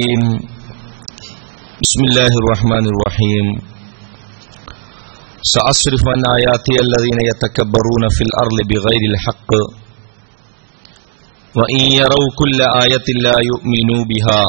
الرجيم. بسم الله الرحمن الرحيم. سأصرف عن آياتي الذين يتكبرون في الأرض بغير الحق. وإن يروا كل آية لا يؤمنوا بها.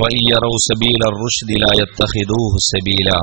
وإن يروا سبيل الرشد لا يتخذوه سبيلا.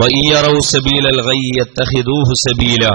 وإن يروا سبيل الغي يتخذوه سبيلا.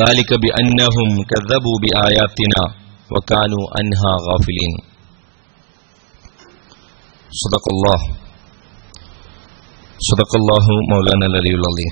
ذلك بأنهم كذبوا بآياتنا. വക്കാനു അൻഹ ഗാഫിലീൻ സദക്കല്ലാഹ് സദക്കല്ലാഹു മൗലാന അലിയുള്ളി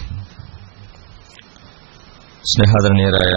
സ്നേഹാദരണീയരായ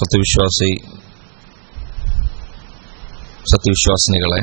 സത്യവിശ്വാസി സത്യവിശ്വാസിനികളെ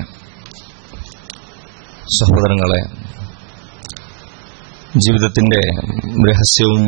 സഹോദരങ്ങളെ ജീവിതത്തിന്റെ രഹസ്യവും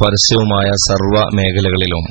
പരസ്യവുമായ സർവ മേഖലകളിലും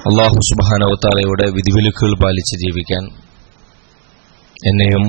അള്ളാഹു സുബാനവത്താലയുടെ വിധിവിലക്കുകൾ പാലിച്ച് ജീവിക്കാൻ എന്നെയും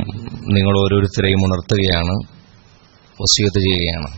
നിങ്ങൾ ഓരോരുത്തരെയും ഉണർത്തുകയാണ് വസീയത്ത് ചെയ്യുകയാണ്.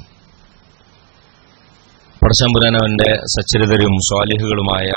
പടശമ്പുരാൻ അവന്റെ സച്ചരിതരും സ്വാലിഹുകളുമായ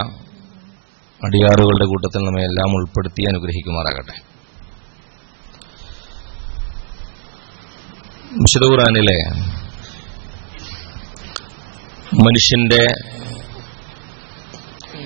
അടിയാറുകളുടെ കൂട്ടത്തിൽ നമ്മെ എല്ലാം ഉൾപ്പെടുത്തി അനുഗ്രഹിക്കുമാറാകട്ടെ. വിശുദ്ധ ഖുറാനിലെ മനുഷ്യന്റെ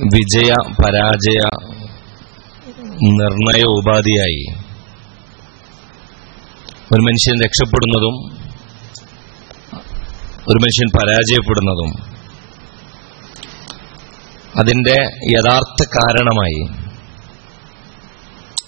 വിജയ പരാജയ നിർണയ ഉപാധിയായി. ഒരു മനുഷ്യൻ രക്ഷപ്പെടുന്നതും ഒരു മനുഷ്യൻ പരാജയപ്പെടുന്നതും അതിന്റെ യഥാർത്ഥ കാരണമായി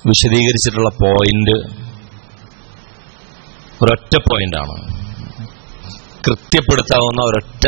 വിശദീകരിച്ചിട്ടുള്ള പോയിന്റ് ഒരൊറ്റ പോയിന്റാണ്. കൃത്യപ്പെടുത്താവുന്ന ഒരൊറ്റ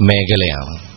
മേഖലയാണ്.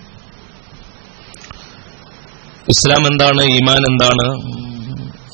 ഇസ്ലാം എന്താണ് ഈമാൻ എന്താണ്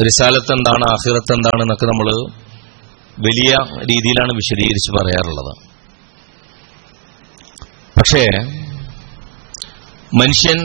റിസാലത്ത് എന്താണ് ആഹിറത്ത് എന്താണ് എന്നൊക്കെ നമ്മൾ വലിയ രീതിയിലാണ് വിശദീകരിച്ച് പറയാറുള്ളത്. പക്ഷേ മനുഷ്യൻ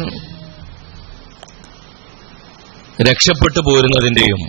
രക്ഷപ്പെട്ടു പോരുന്നതിന്റെയും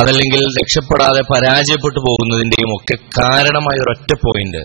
അതല്ലെങ്കിൽ രക്ഷപ്പെടാതെ പരാജയപ്പെട്ടു പോകുന്നതിന്റെയും ഒക്കെ കാരണമായ ഒരൊറ്റ പോയിന്റ്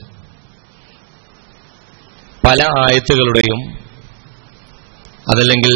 പല ആയത്തുകളുടെയും അതല്ലെങ്കിൽ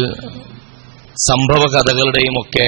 സംഭവ കഥകളുടെയും ഒക്കെ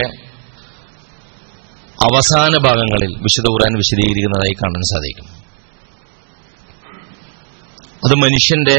അവസാന ഭാഗങ്ങളിൽ വിശുദ്ധ ഖുർആൻ വിശദീകരിക്കുന്നതായി കാണാൻ സാധിക്കും. അത് മനുഷ്യന്റെ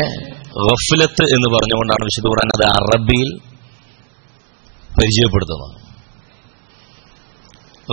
റഫ്ലത്ത് എന്ന് പറഞ്ഞുകൊണ്ടാണ് വിശുദ്ധ ഖുർആൻ അത് അറബിയിൽ പരിചയപ്പെടുത്തുന്നത്.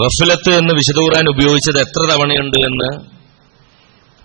റഫ്ലത്ത് എന്ന് വിശുദ്ധ ഖുർആൻ ഉപയോഗിച്ചത് എത്ര തവണയുണ്ട് എന്ന്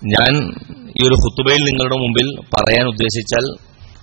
ഞാൻ ഈ ഒരു ഹുത്തുബയിൽ നിങ്ങളുടെ മുമ്പിൽ പറയാൻ ഉദ്ദേശിച്ചാൽ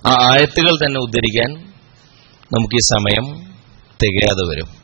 ആ ആയത്തുകൾ തന്നെ ഉദ്ധരിക്കാൻ നമുക്ക് ഈ സമയം തികയാതെ വരും.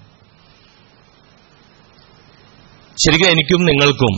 ശരിക്കും എനിക്കും നിങ്ങൾക്കും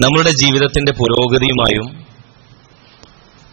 നമ്മളുടെ ജീവിതത്തിന്റെ പുരോഗതിയുമായും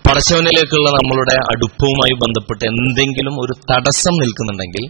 പടച്ചവനിലേക്കുള്ള നമ്മളുടെ അടുപ്പവുമായി ബന്ധപ്പെട്ട് എന്തെങ്കിലും ഒരു തടസ്സം നിൽക്കുന്നുണ്ടെങ്കിൽ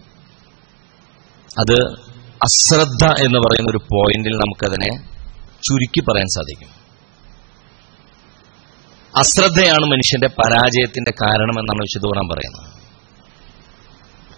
അത് അശ്രദ്ധ എന്ന് പറയുന്ന ഒരു പോയിന്റിൽ നമുക്കതിനെ ചുരുക്കി പറയാൻ സാധിക്കും. അശ്രദ്ധയാണ് മനുഷ്യന്റെ പരാജയത്തിന്റെ കാരണമെന്നാണ് വിശുദ്ധ പറയുന്നത്.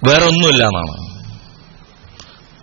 വേറെ ഒന്നുമില്ല എന്നാണ്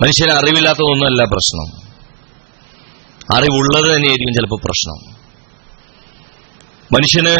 മനുഷ്യന് അറിവില്ലാത്തതൊന്നുമല്ല പ്രശ്നം. അറിവുള്ളത് തന്നെയായിരിക്കും ചിലപ്പോൾ പ്രശ്നം. മനുഷ്യന്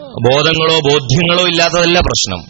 ബോധങ്ങളോ ബോധ്യങ്ങളോ ഇല്ലാത്തതല്ല പ്രശ്നം.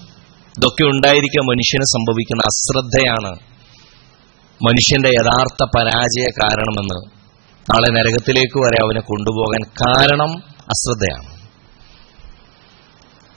ഇതൊക്കെ ഉണ്ടായിരിക്കാം മനുഷ്യന് സംഭവിക്കുന്ന അശ്രദ്ധയാണ് മനുഷ്യന്റെ യഥാർത്ഥ പരാജയ കാരണമെന്ന് നാളെ നരകത്തിലേക്ക് വരെ അവനെ കൊണ്ടുപോകാൻ കാരണം അശ്രദ്ധയാണ്.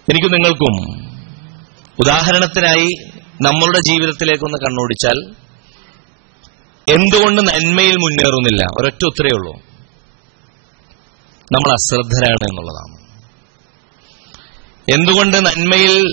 എനിക്ക് നിങ്ങൾക്കും ഉദാഹരണത്തിനായി നമ്മളുടെ ജീവിതത്തിലേക്കൊന്ന് കണ്ണോടിച്ചാൽ എന്തുകൊണ്ട് നന്മയിൽ മുന്നേറുന്നില്ല? ഒരൊറ്റ ഉത്തരേ ഉള്ളൂ. നമ്മൾ അശ്രദ്ധരാണ് എന്നുള്ളതാണ്. എന്തുകൊണ്ട് നന്മയിൽ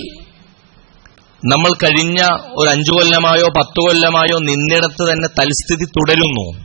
നമ്മൾ കഴിഞ്ഞ ഒരു അഞ്ചു കൊല്ലമായോ പത്തു കൊല്ലമായോ നിന്നിടത്ത് തന്നെ തൽസ്ഥിതി തുടരുന്നു?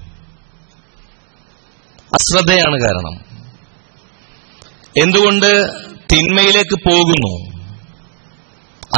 അശ്രദ്ധയാണ് കാരണം. എന്തുകൊണ്ട് തിന്മയിലേക്ക് പോകുന്നു?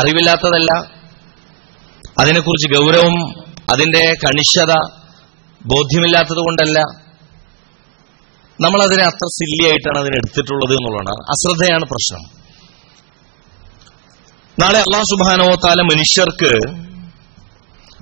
അറിവില്ലാത്തതല്ല. അതിനെക്കുറിച്ച് ഗൗരവം അതിന്റെ കണിശത ബോധ്യമില്ലാത്തത് കൊണ്ടല്ല നമ്മൾ അതിനെ അത്ര സില്ലിയായിട്ടാണ് അതിനെ എടുത്തിട്ടുള്ളത് എന്നുള്ളതാണ് അശ്രദ്ധയാണ് പ്രശ്നം. നാളെ അള്ളാഹു സുബാനോത്താല മനുഷ്യർക്ക്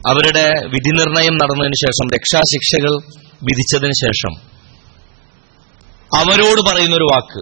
അവരുടെ വിധി നിർണയം നടന്നതിന് ശേഷം രക്ഷാശിക്ഷകൾ വിധിച്ചതിന് ശേഷം അവരോട് പറയുന്നൊരു വാക്ക്.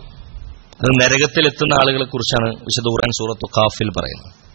അത് നരകത്തിലെത്തുന്ന ആളുകളെ കുറിച്ചാണ് വിശദ ഖുർആൻ സൂറത്ത് കാഫിൽ പറയുന്നത്.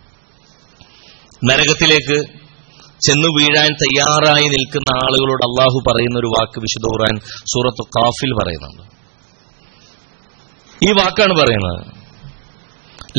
നരകത്തിലേക്ക് ചെന്നു വീഴാൻ തയ്യാറായി നിൽക്കുന്ന ആളുകളോട് അള്ളാഹു പറയുന്ന ഒരു വാക്ക് വിശുദ്ധ ഖുർആൻ സൂറത്ത് കാഫിൽ പറയുന്നുണ്ട്. ഈ വാക്കാണ് പറയുന്നത്.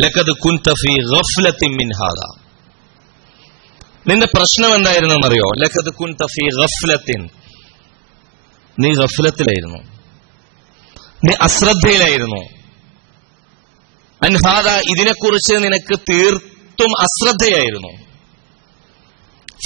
ലക്കത് കുൻതഫി തഫി മിൻ ഹാദ. നിന്റെ പ്രശ്നം എന്തായിരുന്നെന്നറിയോ? ലക്കത് കുൻതഫി ഗഫ്ലത്തിൻ. നീ ഗഫ്ലത്തിലായിരുന്നു. നീ അശ്രദ്ധയിലായിരുന്നു. അൻഹാദ ഇതിനെക്കുറിച്ച് നിനക്ക് തീർത്തും അശ്രദ്ധയായിരുന്നു.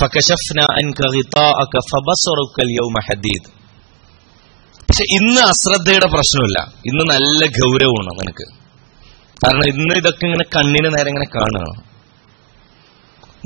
ഫകശഫ്ന അൻക ഗിതാഅക ഫബസറുക അൽയൗമ ഹദീദ് പക്ഷെ ഇന്ന് അശ്രദ്ധയുടെ പ്രശ്നമില്ല. ഇന്ന് നല്ല ഗൗരവമാണ് നിനക്ക്. കാരണം ഇന്ന് ഇതൊക്കെ ഇങ്ങനെ കണ്ണിന് നേരെ ഇങ്ങനെ കാണുകയാണ്.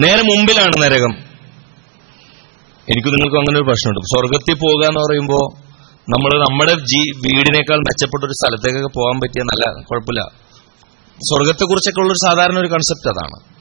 നേരെ മുമ്പിലാണ് നരകം. എനിക്ക് നിങ്ങൾക്കും അങ്ങനെ ഒരു പ്രശ്നമുണ്ട്. സ്വർഗത്തിൽ പോകുക എന്ന് പറയുമ്പോൾ നമ്മൾ നമ്മുടെ ജീ വീടിനേക്കാൾ മെച്ചപ്പെട്ട ഒരു സ്ഥലത്തേക്കൊക്കെ പോകാൻ പറ്റിയ നല്ല കുഴപ്പമില്ല. സ്വർഗത്തെക്കുറിച്ചൊക്കെ ഉള്ളൊരു സാധാരണ ഒരു കൺസെപ്റ്റ് അതാണ്.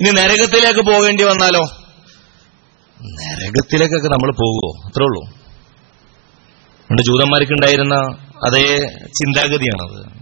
ഇനി നരകത്തിലേക്ക് പോകേണ്ടി വന്നാലോ? നരകത്തിലേക്കൊക്കെ നമ്മൾ പോകുമോ അത്രേ ഉള്ളൂ. നമ്മുടെ ജൂതന്മാർക്ക് ഉണ്ടായിരുന്ന അതേ ചിന്താഗതിയാണത്.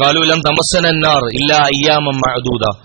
കാലുലം തമസ്സനാർ ഇല്ല അയ്യാമം മഅദൂദ.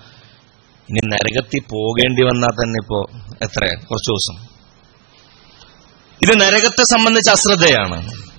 ഇനി നരകത്തിൽ പോകേണ്ടി വന്നാൽ തന്നെ ഇപ്പോ എത്ര കുറച്ചു ദിവസം. ഇത് നരകത്തെ സംബന്ധിച്ച അശ്രദ്ധയാണ്.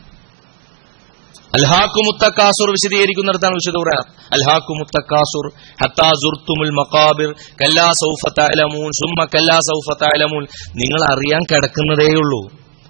അൽഹാക്കുമുത്തക്കാസുർ വിശദീകരിക്കുന്നിടത്താണ് വിശുദ്ധ പറയാം അൽഹാക്കുമുത്തക്കാസുർ ഹത്താ സുർത്തുമുൽ മക്കാബിർ കല്ലാ സൗഫ തഅലമൂൻ സുമ്മ കല്ലാ സൗഫ തഅലമൂൻ. നിങ്ങൾ അറിയാൻ കിടക്കുന്നതേയുള്ളൂ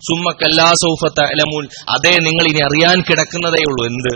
സുമ്മ കല്ലാ സൗഫ തഅലമൂൻ. അതേ നിങ്ങൾ ഇനി അറിയാൻ കിടക്കുന്നതേയുള്ളൂ എന്ത്?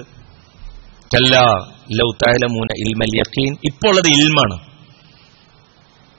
കല്ലാ ലൗ തഅലമൂന ഇൽമൽ യഖീൻ. ഇപ്പോൾ ഉള്ളത് ഇൽമാണ്.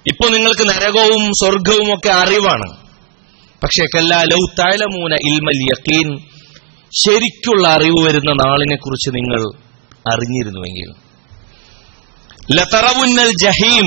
ഇപ്പൊ നിങ്ങൾക്ക് നരകവും സ്വർഗവും ഒക്കെ അറിവാണ്. പക്ഷേ കല്ലാ ലൗ തഅലമൂന ഇൽമൽ യഖീൻ. ശരിക്കുള്ള അറിവ് വരുന്ന നാളിനെ കുറിച്ച് നിങ്ങൾ അറിഞ്ഞിരുന്നുവെങ്കിൽ. ലതറവുന്നൽ ജഹീം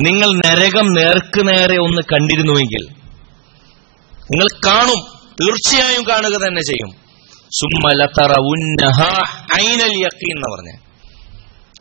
നിങ്ങൾ നരകം നേർക്ക് നേരെ ഒന്ന് കണ്ടിരുന്നുവെങ്കിൽ നിങ്ങൾ കാണും തീർച്ചയായും കാണുക തന്നെ ചെയ്യും. സുമ്മ ലതറവുന്നഹ ഐനൽ യഖീൻ എന്ന് പറഞ്ഞ.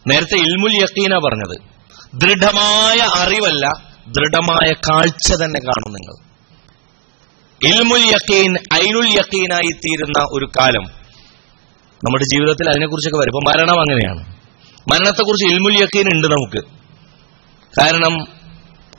നേരത്തെ ഇൽമുൽ യക്കീന പറഞ്ഞത്. ദൃഢമായ അറിവല്ല ദൃഢമായ കാഴ്ച തന്നെ കാണും നിങ്ങൾ. ഇൽമുൽ യക്കീൻ ഐനുൽ യക്കീനായി തീരുന്ന ഒരു കാലം. നമ്മുടെ ജീവിതത്തിൽ അതിനെക്കുറിച്ചൊക്കെ വരും. ഇപ്പൊ മരണം അങ്ങനെയാണ്. മരണത്തെക്കുറിച്ച് ഇൽമുൽ യക്കീൻ ഉണ്ട് നമുക്ക്. കാരണം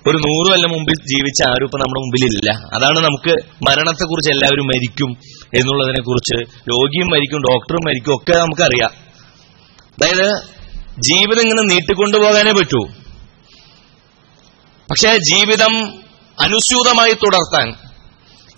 ഒരു നൂറ് കൊല്ലം മുമ്പിൽ ജീവിച്ച ആരും ഇപ്പൊ നമ്മുടെ മുമ്പിലില്ല. അതാണ് നമുക്ക് മരണത്തെക്കുറിച്ച് എല്ലാവരും മരിക്കും എന്നുള്ളതിനെ കുറിച്ച് രോഗിയും മരിക്കും ഡോക്ടറും മരിക്കും ഒക്കെ നമുക്കറിയാം. അതായത് ജീവിതം ഇങ്ങനെ നീട്ടിക്കൊണ്ടുപോകാനേ പറ്റൂ. പക്ഷേ ജീവിതം അനുസ്യൂതമായി തുടർത്താൻ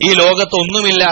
ഈ ലോകത്തൊന്നുമില്ല.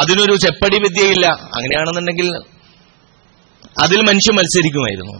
അതിനൊരു ചെപ്പടി വിദ്യയില്ല. അങ്ങനെയാണെന്നുണ്ടെങ്കിൽ അതിൽ മനുഷ്യൻ മത്സരിക്കുമായിരുന്നു.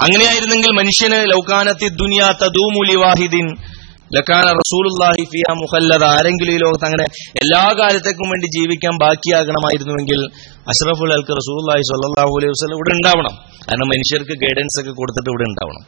അങ്ങനെയായിരുന്നെങ്കിൽ മനുഷ്യന് ലൗകാനത്തി ദുനിയാ തദൂമുലി വാഹിദിൻ ലക്കാന റസൂലുല്ലാഹി ഫിയ മുഹല്ലദ ആരെങ്കിലും ഈ ലോകത്ത് അങ്ങനെ എല്ലാ കാലത്തേക്കും വേണ്ടി ജീവിക്കാൻ ബാക്കിയാകണമായിരുന്നുവെങ്കിൽ അഷ്റഫുൽ അൽക്ക് റസൂല്ലാഹി സ്വല്ലല്ലാഹു അലൈഹി വസ്ലം ഇവിടെ ഉണ്ടാവണം. കാരണം മനുഷ്യർക്ക് ഗൈഡൻസ് ഒക്കെ കൊടുത്തിട്ട് ഇവിടെ ഉണ്ടാവണം.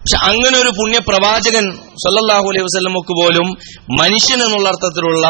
പക്ഷെ അങ്ങനെ ഒരു പുണ്യ പ്രവാചകൻ അലൈഹി വസല്ലമക്ക് പോലും മനുഷ്യൻ എന്നുള്ള അർത്ഥത്തിലുള്ള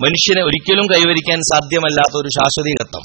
മനുഷ്യനെ ഒരിക്കലും കൈവരിക്കാൻ സാധ്യമല്ലാത്ത ഒരു ശാശ്വതീകത്വം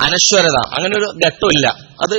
അനശ്വരത അങ്ങനെ ഒരു ഘട്ടമില്ല. അത്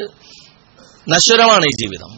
നശ്വരമാണ് ഈ ജീവിതം.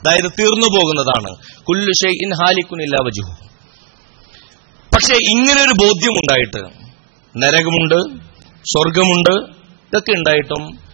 അതായത് തീർന്നു പോകുന്നതാണ്. കുല്ലു ഷൈഇൻ ഹാലിക്കുനില്ല വജുഹു പക്ഷെ ഇങ്ങനെ ഒരു ബോധ്യം ഉണ്ടായിട്ട് നരകമുണ്ട് സ്വർഗമുണ്ട് ഇതൊക്കെ ഉണ്ടായിട്ടും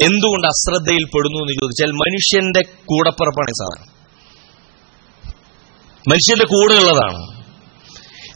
എന്തുകൊണ്ട് അശ്രദ്ധയിൽ പെടുന്നു എന്ന് ചോദിച്ചാൽ മനുഷ്യന്റെ കൂടപ്പുറപ്പാണ് ഈ സാധനം. മനുഷ്യന്റെ കൂടുള്ളതാണ്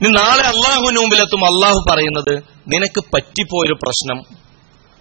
ഇനി നാളെ അള്ളാഹുവിന് മുമ്പിലെത്തും അള്ളാഹു പറയുന്നത് നിനക്ക് പറ്റിപ്പോയൊരു പ്രശ്നം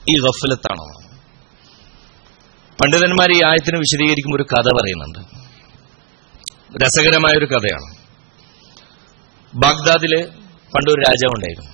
ഈ ഗഫലത്താണോ? പണ്ഡിതന്മാർ ഈ ആയത്തിന് വിശദീകരിക്കുമ്പോൾ ഒരു കഥ പറയുന്നുണ്ട്. രസകരമായ ഒരു കഥയാണ്. ബാഗ്ദാദിലെ പണ്ടൊരു രാജാവ് ഉണ്ടായിരുന്നു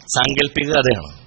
സാങ്കല്പിക കഥയാണ്.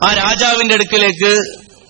ആ രാജാവിന്റെ അടുക്കലേക്ക്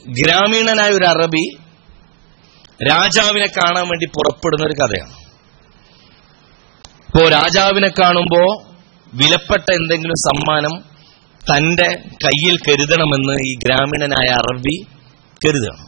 ഗ്രാമീണനായ ഒരു അറബി രാജാവിനെ കാണാൻ വേണ്ടി പുറപ്പെടുന്ന ഒരു കഥയാണ്. ഇപ്പോ രാജാവിനെ കാണുമ്പോ വിലപ്പെട്ട എന്തെങ്കിലും സമ്മാനം തന്റെ കയ്യിൽ കരുതണമെന്ന് ഈ ഗ്രാമീണനായ അറബി കരുതണം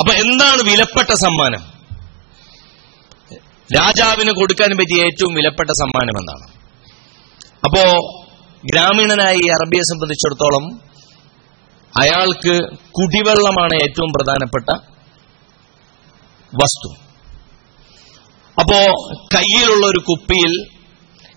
അപ്പൊ എന്താണ് വിലപ്പെട്ട സമ്മാനം? രാജാവിന് കൊടുക്കാൻ പറ്റിയ ഏറ്റവും വിലപ്പെട്ട സമ്മാനം എന്താണ്? അപ്പോ ഗ്രാമീണനായ ഈ അറബിയെ സംബന്ധിച്ചിടത്തോളം അയാൾക്ക് കുടിവെള്ളമാണ് ഏറ്റവും പ്രധാനപ്പെട്ട വസ്തു. അപ്പോ കയ്യിലുള്ള ഒരു കുപ്പിയിൽ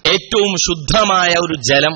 ഏറ്റവും ശുദ്ധമായ ഒരു ജലം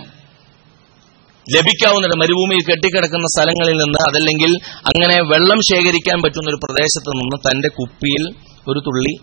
ലഭിക്കാവുന്ന മരുഭൂമിയിൽ കെട്ടിക്കിടക്കുന്ന സ്ഥലങ്ങളിൽ നിന്ന് അതല്ലെങ്കിൽ അങ്ങനെ വെള്ളം ശേഖരിക്കാൻ പറ്റുന്ന ഒരു പ്രദേശത്ത് നിന്ന് തന്റെ കുപ്പിയിൽ ഒരു തുള്ളി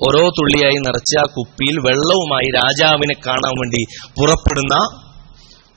ഓരോ തുള്ളിയായി നിറച്ച കുപ്പിയിൽ വെള്ളവുമായി രാജാവിനെ കാണാൻ വേണ്ടി പുറപ്പെടുന്ന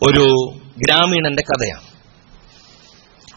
ഒരു ഗ്രാമീണന്റെ കഥയാണ്.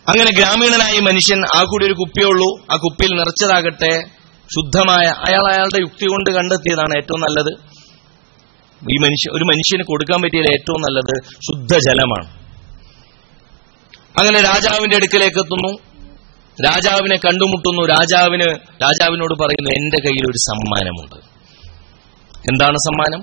അങ്ങനെ ഗ്രാമീണനായ മനുഷ്യൻ ആ കൂടി ഒരു കുപ്പിയുള്ളൂ ആ കുപ്പിയിൽ നിറച്ചതാകട്ടെ ശുദ്ധമായ അയാൾ അയാളുടെ യുക്തി കൊണ്ട് കണ്ടെത്തിയതാണ് ഏറ്റവും നല്ലത്. ഈ മനുഷ്യ ഒരു മനുഷ്യന് കൊടുക്കാൻ പറ്റിയ ഏറ്റവും നല്ലത് ശുദ്ധജലമാണ് അങ്ങനെ രാജാവിന്റെ അടുക്കലേക്ക് എത്തുന്നു. രാജാവിനെ കണ്ടുമുട്ടുന്നു. രാജാവിന് രാജാവിനോട് പറയുന്നു എന്റെ കയ്യിൽ ഒരു സമ്മാനമുണ്ട്. എന്താണ് സമ്മാനം?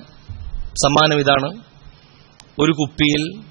സമ്മാനം ഇതാണ്. ഒരു കുപ്പിയിൽ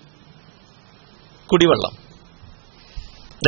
കുടിവെള്ളം.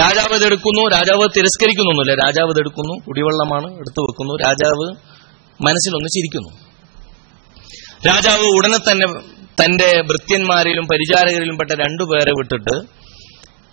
രാജാവ് ഇതെടുക്കുന്നു രാജാവ് തിരസ്കരിക്കുന്നൊന്നുമില്ല രാജാവ് ഇതെടുക്കുന്നു കുടിവെള്ളമാണ് എടുത്തു വെക്കുന്നു രാജാവ് മനസ്സിലൊന്ന് ചിരിക്കുന്നു. രാജാവ് ഉടനെ തന്നെ തന്റെ ഭൃത്യന്മാരിലും പരിചാരകരിലും പെട്ട രണ്ടുപേരെ വിട്ടിട്ട്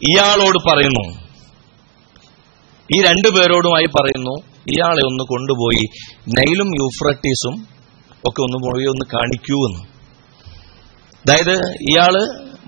ഇയാളോട് പറയുന്നു. ഈ രണ്ടുപേരോടുമായി പറയുന്നു ഇയാളെ ഒന്ന് കൊണ്ടുപോയി നൈലും യൂഫ്രട്ടീസും ഒക്കെ ഒന്ന് പോയി ഒന്ന് കാണിക്കൂ എന്ന്. അതായത് ഇയാൾ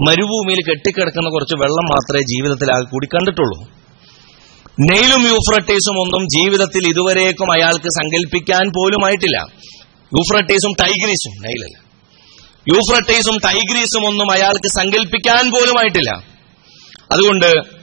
മരുഭൂമിയിൽ കെട്ടിക്കിടക്കുന്ന കുറച്ച് വെള്ളം മാത്രമേ ജീവിതത്തിൽ ആകെ കൂടി കണ്ടിട്ടുള്ളൂ. നെയിലും യൂഫ്രട്ടീസും ഒന്നും ജീവിതത്തിൽ ഇതുവരേക്കും അയാൾക്ക് സങ്കല്പിക്കാൻ പോലുമായിട്ടില്ല. യൂഫ്രട്ടീസും ടൈഗ്രീസും നെയിലല്ല. യൂഫ്രട്ടീസും ടൈഗ്രീസും ഒന്നും അയാൾക്ക് സങ്കല്പിക്കാൻ പോലുമായിട്ടില്ല. അതുകൊണ്ട്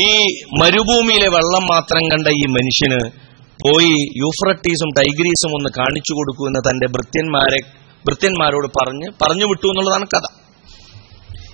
ഈ മരുഭൂമിയിലെ വെള്ളം മാത്രം കണ്ട ഈ മനുഷ്യന് പോയി യൂഫ്രട്ടീസും ടൈഗ്രീസും ഒന്ന് കാണിച്ചു കൊടുക്കൂ എന്ന് തന്റെ ഭൃത്യന്മാരെ ഭൃത്യന്മാരോട് പറഞ്ഞ് പറഞ്ഞു വിട്ടു എന്നുള്ളതാണ് കഥ.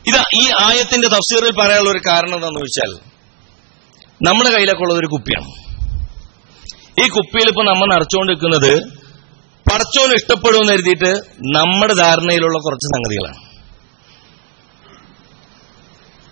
ഇതാ ഈ ആയത്തിന്റെ തഫ്സീറിൽ പറയാനുള്ള ഒരു കാരണം എന്താണെന്ന് വെച്ചാൽ നമ്മുടെ കയ്യിലൊക്കെ ഉള്ളത് ഒരു കുപ്പിയാണ്. ഈ കുപ്പിയിൽ ഇപ്പൊ നമ്മൾ നിറച്ചുകൊണ്ടിരിക്കുന്നത് പടച്ചോന് ഇഷ്ടപ്പെടുമെന്ന് കരുതിയിട്ട് നമ്മുടെ ധാരണയിലുള്ള കുറച്ച് സംഗതികളാണ്.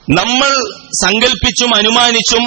നമ്മൾ സങ്കല്പിച്ചും അനുമാനിച്ചും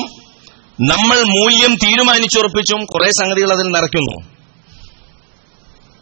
നമ്മൾ മൂല്യം തീരുമാനിച്ചുറപ്പിച്ചും കുറെ സംഗതികൾ അതിൽ നിറയ്ക്കുന്നു.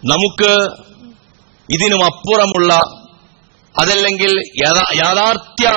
നമുക്ക് ഇതിനും അപ്പുറമുള്ള അതല്ലെങ്കിൽ യഥാ- യാഥാർത്ഥ്യ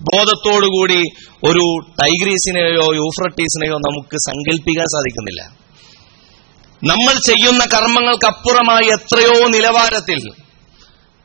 ബോധത്തോടുകൂടി ഒരു ടൈഗ്രീസിനെയോ യൂഫ്രട്ടീസിനെയോ നമുക്ക് സങ്കല്പിക്കാൻ സാധിക്കുന്നില്ല. നമ്മൾ ചെയ്യുന്ന കർമ്മങ്ങൾക്കപ്പുറമായി എത്രയോ നിലവാരത്തിൽ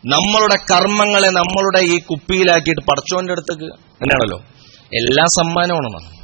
നമ്മളുടെ കർമ്മങ്ങളെ നമ്മളുടെ ഈ കുപ്പിയിലാക്കിയിട്ട് പടച്ചോന്റെ അടുത്തേക്ക് അങ്ങനെയാണല്ലോ എല്ലാ സമ്മാനമാണെന്നാണ്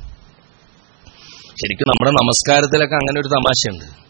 ശരിക്കും നമ്മുടെ നമസ്കാരത്തിലൊക്കെ അങ്ങനെ ഒരു തമാശയുണ്ട്.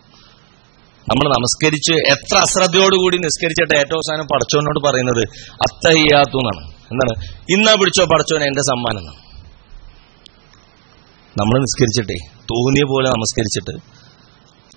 നമ്മൾ നമസ്കരിച്ച് എത്ര അശ്രദ്ധയോടുകൂടി നിസ്കരിച്ചിട്ട് ഏറ്റവും അവസാനം പടച്ചോനോട് പറയുന്നത് അത്തയ്യാത്തു എന്നാണ്. എന്താണ്? ഇന്നാ പിടിച്ചോ പടച്ചോനെ എന്റെ സമ്മാനം നമ്മൾ നിസ്കരിച്ചിട്ടേ തോന്നിയ പോലെ നമസ്കരിച്ചിട്ട്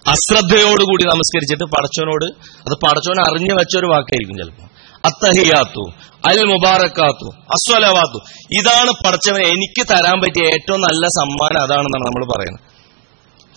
അശ്രദ്ധയോടുകൂടി നമസ്കരിച്ചിട്ട് പടച്ചോനോട് അത് പടച്ചോൻ അറിഞ്ഞു വെച്ച ഒരു വാക്കായിരിക്കും ചിലപ്പോൾ. അത്തഹിയാത്തു അൽ മുബാറക്കാത്തു അസ്വലവാത്തു. ഇതാണ് പടച്ചവൻ എനിക്ക് തരാൻ പറ്റിയ ഏറ്റവും നല്ല സമ്മാനം അതാണെന്നാണ് നമ്മൾ പറയുന്നത്.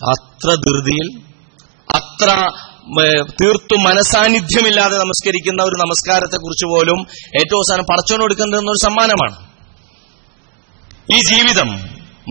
അത്ര ധൃതിയിൽ അത്ര തീർത്തും മനസാന്നിധ്യമില്ലാതെ നമസ്കരിക്കുന്ന ഒരു നമസ്കാരത്തെ കുറിച്ച് പോലും ഏറ്റവും അവസാനം പടച്ചോന് കൊടുക്കുന്നത് ഒരു സമ്മാനമാണ്. ഈ ജീവിതം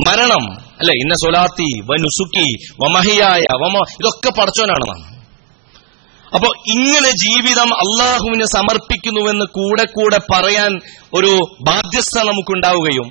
മരണം അല്ലെ? ഇന്ന സൊലാത്തി വനുസുക്കി വമഹിയായ വമ ഇതൊക്കെ പടച്ചോനാണ് നാം അപ്പോ ഇങ്ങനെ ജീവിതം അള്ളാഹുവിന് സമർപ്പിക്കുന്നുവെന്ന് കൂടെ കൂടെ പറയാൻ ഒരു ബാധ്യസ്ഥ നമുക്കുണ്ടാവുകയും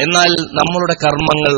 എന്നാൽ നമ്മളുടെ കർമ്മങ്ങൾ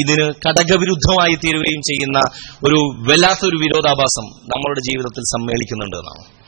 ഇതിന് ഘടകവിരുദ്ധമായി തീരുകയും ചെയ്യുന്ന ഒരു വല്ലാത്തൊരു വിരോധാഭാസം നമ്മളുടെ ജീവിതത്തിൽ സമ്മേളിക്കുന്നുണ്ട് എന്നാണ്.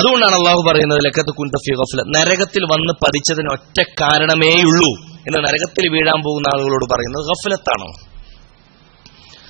അതുകൊണ്ടാണ് അള്ളാഹു പറയുന്നത് ലക്കത്ത് കുന്തഫി ഗഫ്ല. നരകത്തിൽ വന്ന് പതിച്ചതിന് ഒറ്റ കാരണമേയുള്ളൂ എന്ന് നരകത്തിൽ വീഴാൻ പോകുന്ന ആളുകളോട് പറയുന്നത് ഗഫലത്താണ്.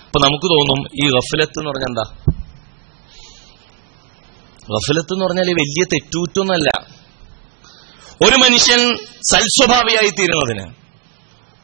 അപ്പൊ നമുക്ക് തോന്നും ഈ ഗഫലത്ത് എന്ന് പറഞ്ഞാൽ എന്താ? ഗഫലത്ത് എന്ന് പറഞ്ഞാൽ വലിയ തെറ്റൂറ്റൊന്നല്ല. ഒരു മനുഷ്യൻ സൽസ്വഭാവിയായി തീരുന്നതിന്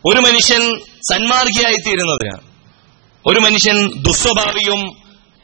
ഒരു മനുഷ്യൻ സന്മാർഗിയായി തീരുന്നതിന് ഒരു മനുഷ്യൻ ദുസ്വഭാവിയും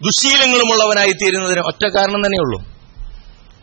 ദുശീലങ്ങളുമുള്ളവനായി തീരുന്നതിന് ഒറ്റ കാരണം തന്നെയുള്ളൂ.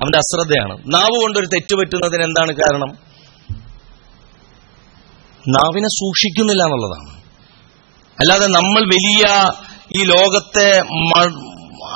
അവന്റെ അശ്രദ്ധയാണ്. നാവ് കൊണ്ടൊരു തെറ്റുപറ്റുന്നതിന് എന്താണ് കാരണം? നാവിനെ സൂക്ഷിക്കുന്നില്ല എന്നുള്ളതാണ്. അല്ലാതെ നമ്മൾ വലിയ ഈ ലോകത്തെ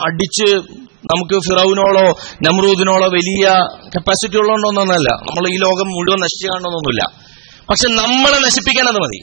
അടിച്ച് നമുക്ക് ഫിറൌനോളോ നമ്രൂദിനോളോ വലിയ കപ്പാസിറ്റി ഉള്ളതുകൊണ്ടൊന്നല്ല നമ്മൾ ഈ ലോകം മുഴുവൻ നശിച്ചു കാണണമെന്നൊന്നുമില്ല പക്ഷെ നമ്മളെ നശിപ്പിക്കാൻ അത് മതി.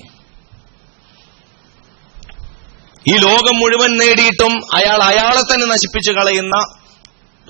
ഈ ലോകം മുഴുവൻ നേടിയിട്ടും അയാൾ അയാളെ തന്നെ നശിപ്പിച്ചു കളയുന്ന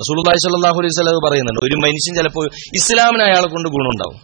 റസൂലുള്ളാഹി സ്വല്ലല്ലാഹു അലൈഹി വസല്ലം പറയുന്നുണ്ട്. ഒരു മനുഷ്യൻ ചിലപ്പോൾ ഇസ്ലാമിന് അയാളെ കൊണ്ട് ഗുണമുണ്ടാവും.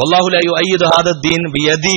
വല്ലാഹുലായു ലാ ഹാദദ്ദീൻ ഹാദ ദീൻ ബിയദി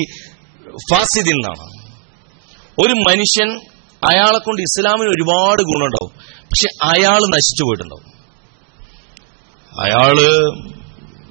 ഫാസിദിൻ എന്നാണ്. ഒരു മനുഷ്യൻ അയാളെ കൊണ്ട് ഇസ്ലാമിന് ഒരുപാട് ഗുണമുണ്ടാവും. പക്ഷെ അയാൾ നശിച്ചു പോയിട്ടുണ്ടാവും. അയാൾ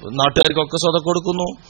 നാട്ടുകാർക്കൊക്കെ സ്വത കൊടുക്കുന്നു.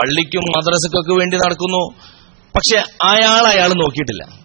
പള്ളിക്കും മദ്രസക്കൊക്കെ വേണ്ടി നടക്കുന്നു. പക്ഷെ അയാൾ അയാൾ നോക്കിയിട്ടില്ല.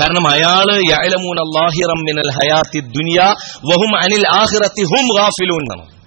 കാരണം അയാൾ യാലമൂൻ അല്ലാഹിറം ഹയാത്തി ദുനിയ വഹും അനിൽ ആഹിറത്തി ഹും ഗാഫിലൂൻ എന്നാണ്.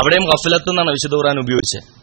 അവിടെയും ഗഫലത്ത് എന്നാണ് വിശുദ്ധ ഖുർആൻ ഉപയോഗിച്ചത്.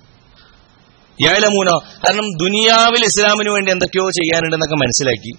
യഅലമൂന കാരണം ദുനിയാവിൽ ഇസ്ലാമിന് വേണ്ടി എന്തൊക്കെയോ ചെയ്യാനുണ്ടെന്നൊക്കെ മനസ്സിലാക്കി.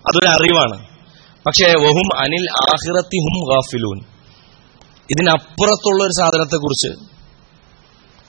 അതൊരു അറിവാണ്. പക്ഷേ വഹും അനിൽ ആഹിറത്തി ഹും ഗാഫിലൂൻ. ഇതിനപ്പുറത്തുള്ള ഒരു സാധനത്തെ കുറിച്ച്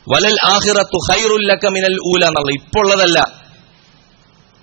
വലൽ ആഹിറത്തു ഹൈറുല്ലക്ക മിനൽ ഊല എന്നുള്ള ഇപ്പോൾ ഉള്ളതല്ല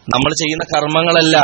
നമ്മൾ ചെയ്യുന്ന കർമ്മങ്ങളല്ല.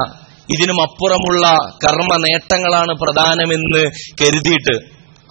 ഇതിനും അപ്പുറമുള്ള കർമ്മ നേട്ടങ്ങളാണ് പ്രധാനമെന്ന് കരുതിയിട്ട്.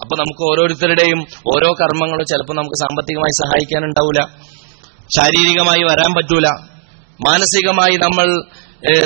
അപ്പൊ നമുക്ക് ഓരോരുത്തരുടെയും ഓരോ കർമ്മങ്ങളും ചിലപ്പോൾ നമുക്ക് സാമ്പത്തികമായി സഹായിക്കാനുണ്ടാവില്ല ശാരീരികമായി വരാൻ പറ്റൂല. മാനസികമായി നമ്മൾ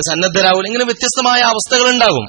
സന്നദ്ധരാകൂല ഇങ്ങനെ വ്യത്യസ്തമായ അവസ്ഥകൾ ഉണ്ടാകും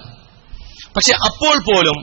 പക്ഷെ അപ്പോൾ പോലും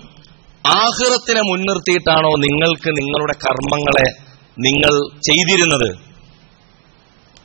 ആഹ്റത്തിനെ മുൻനിർത്തിയിട്ടാണോ നിങ്ങൾക്ക് നിങ്ങളുടെ കർമ്മങ്ങളെ നിങ്ങൾ ചെയ്തിരുന്നത്?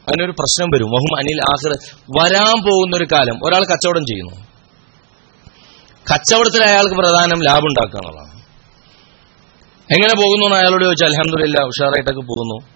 അതിനൊരു പ്രശ്നം വരും. വഹും അനിൽ ആഹ്റ വരാൻ പോകുന്ന ഒരു കാലം. ഒരാൾ കച്ചവടം ചെയ്യുന്നു. കച്ചവടത്തിൽ അയാൾക്ക് പ്രധാനം ലാഭം ഉണ്ടാക്കുക എന്നുള്ളതാണ് എങ്ങനെ പോകുന്നു എന്ന് അയാളോട് ചോദിച്ചാൽ അലഹമില്ല ഉഷാറായിട്ടൊക്കെ പോകുന്നു.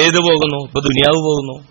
ഏത് പോകുന്നു? ഇപ്പൊ ദുനിയാവ് പോകുന്നു.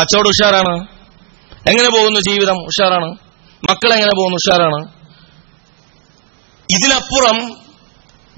കച്ചവടം ഉഷാറാണ്. എങ്ങനെ പോകുന്നു ജീവിതം? ഉഷാറാണ്. മക്കൾ എങ്ങനെ പോകുന്നു? ഉഷാറാണ്. ഇതിനപ്പുറം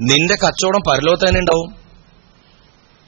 നിന്റെ കച്ചവടം പരലോകത്ത് തന്നെ ഉണ്ടാവും.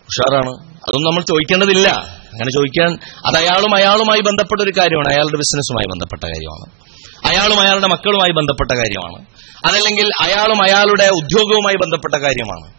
ഉഷാറാണ്. അതൊന്നും നമ്മൾ ചോദിക്കേണ്ടതില്ല. അങ്ങനെ ചോദിക്കാൻ അത് അയാളും അയാളുമായി ബന്ധപ്പെട്ട ഒരു കാര്യമാണ്. അയാളുടെ ബിസിനസ്സുമായി ബന്ധപ്പെട്ട കാര്യമാണ്. അയാളും അയാളുടെ മക്കളുമായി ബന്ധപ്പെട്ട കാര്യമാണ്. അതല്ലെങ്കിൽ അയാളും അയാളുടെ ഉദ്യോഗവുമായി ബന്ധപ്പെട്ട കാര്യമാണ്.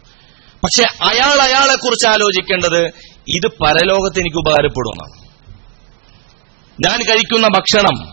പക്ഷെ അയാൾ അയാളെ കുറിച്ച് ആലോചിക്കേണ്ടത് ഇത് പരലോകത്ത് എനിക്ക് ഉപകാരപ്പെടുമെന്നാണ്. ഞാൻ കഴിക്കുന്ന ഭക്ഷണം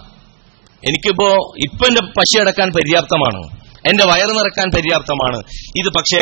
എനിക്കിപ്പോ ഇപ്പൊ എന്റെ പശി അടക്കാൻ പര്യാപ്തമാണ്. എന്റെ വയറ് നിറക്കാൻ പര്യാപ്തമാണ്. ഇത് പക്ഷേ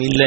ഇല്ല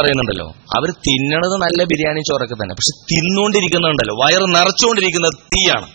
പറയുന്നുണ്ടല്ലോ അവർ തിന്നണത് നല്ല ബിരിയാണി ചോറൊക്കെ തന്നെ പക്ഷെ തിന്നുകൊണ്ടിരിക്കുന്നുണ്ടല്ലോ വയറ് നിറച്ചുകൊണ്ടിരിക്കുന്നത് തീയാണ്.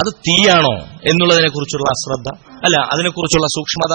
അത് തീയാണോ എന്നുള്ളതിനെ കുറിച്ചുള്ള അശ്രദ്ധ അല്ല അതിനെക്കുറിച്ചുള്ള സൂക്ഷ്മത.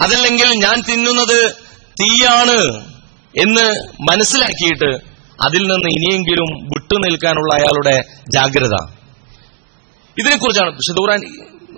അതല്ലെങ്കിൽ ഞാൻ തിന്നുന്നത് തീയാണ് എന്ന് മനസ്സിലാക്കിയിട്ട് അതിൽ നിന്ന് ഇനിയെങ്കിലും വിട്ടുനിൽക്കാനുള്ള അയാളുടെ ജാഗ്രത. ഇതിനെക്കുറിച്ചാണ് വിശുദ്ധൂറാൻ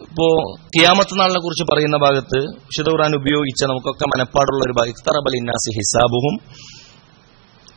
ഇപ്പോ കിയാമത്ത് നാളിനെ കുറിച്ച് പറയുന്ന ഭാഗത്ത് വിശുദ്ധൂറാൻ ഉപയോഗിച്ച നമുക്കൊക്കെ മനപ്പാടുള്ള ഒരു ഭാഗം ഇഖ്തറബൽ ഇന്നാസി ഹിസാബുഹും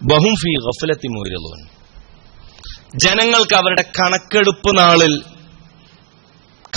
ബഹും ഫി ഗഫലത്തി മൂരിലൂൻ ജനങ്ങൾക്ക് അവരുടെ കണക്കെടുപ്പ് നാളിൽ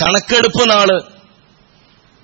കണക്കെടുപ്പ് നാൾ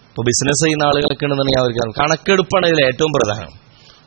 ഇപ്പൊ ബിസിനസ് ചെയ്യുന്ന ആളുകളൊക്കെ ഉണ്ടെന്നുണ്ടെങ്കിൽ അവർക്ക് കണക്കെടുപ്പാണ് ഇതിൽ ഏറ്റവും പ്രധാനം.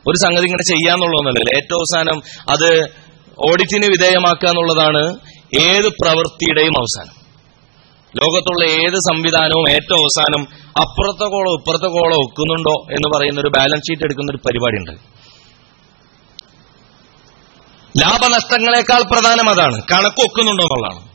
ഒരു സംഗതി ഇങ്ങനെ ചെയ്യാന്നുള്ളതൊന്നല്ല ഏറ്റവും അവസാനം അത് ഓഡിറ്റിന് വിധേയമാക്കുക എന്നുള്ളതാണ് ഏത് പ്രവൃത്തിയുടെയും അവസാനം. ലോകത്തുള്ള ഏത് സംവിധാനവും ഏറ്റവും അവസാനം അപ്പുറത്തെ കോളോ ഇപ്പുറത്തെ കോളോ ഒക്കുന്നുണ്ടോ എന്ന് പറയുന്ന ഒരു ബാലൻസ് ഷീറ്റ് എടുക്കുന്ന ഒരു പരിപാടിയുണ്ട്. ലാഭനഷ്ടങ്ങളെക്കാൾ പ്രധാനം അതാണ്. കണക്ക് ഒക്കുന്നുണ്ടോ എന്നുള്ളതാണ്.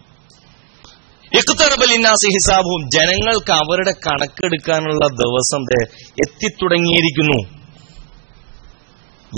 ഇഖ്തറബലിന്നാസി ഹിസാബും ജനങ്ങൾക്ക് അവരുടെ കണക്കെടുക്കാനുള്ള ദിവസം എത്തിത്തുടങ്ങിയിരിക്കുന്നു.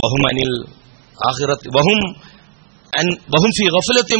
ബഹുമനിൽ ബഹും ബഹും ഫി ഗഫലത്തി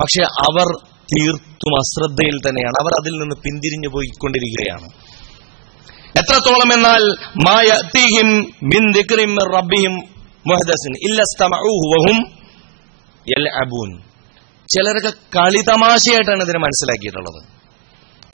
പക്ഷെ അവർ തീർത്തും അശ്രദ്ധയിൽ തന്നെയാണ്. അവർ അതിൽ നിന്ന് പിന്തിരിഞ്ഞു പോയിക്കൊണ്ടിരിക്കുകയാണ്. എത്രത്തോളം എന്നാൽ മായ തീഹിം മിൻ ദിക്റിൻ മിൻ റബ്ബിഹിം മുഹദസിൻ ഇല്ല ഇസ്തമഊഹു വഹും യൽഅബൂൻ. ചിലരൊക്കെ കളിതമാശയായിട്ടാണ് ഇതിനെ മനസ്സിലാക്കിയിട്ടുള്ളത്.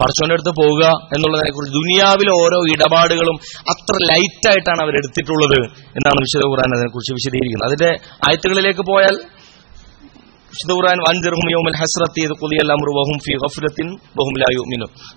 പറച്ചോന്റെ അടുത്ത് പോവുക എന്നുള്ളതിനെ കുറിച്ച് ദുനിയാവിലെ ഓരോ ഇടപാടുകളും അത്ര ലൈറ്റായിട്ടാണ് അവരെടുത്തിട്ടുള്ളത് എന്നാണ് വിശുദ്ധ ഖുറാൻ അതിനെക്കുറിച്ച് വിശദീകരിക്കുന്നത്. അതിന്റെ ആയത്തുകളിലേക്ക് പോയാൽ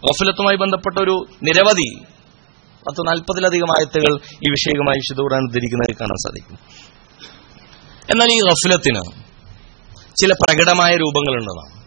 ഗഫലത്തുമായി ബന്ധപ്പെട്ട ഒരു നിരവധി പത്ത് നാൽപ്പതിലധികം ആയത്തുകൾ ഈ വിഷയകമായി വിശുദ്ധ ഖുർആൻ ഉദ്ധരിക്കുന്നതായി കാണാൻ സാധിക്കും. എന്നാൽ ഈ ഗഫലത്തിന് ചില പ്രകടമായ രൂപങ്ങളുണ്ടെന്നാണ്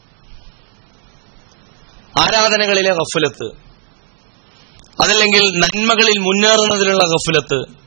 ആരാധനകളിലെ ഗഫലത്ത് അതല്ലെങ്കിൽ നന്മകളിൽ മുന്നേറുന്നതിലുള്ള ഗഫലത്ത്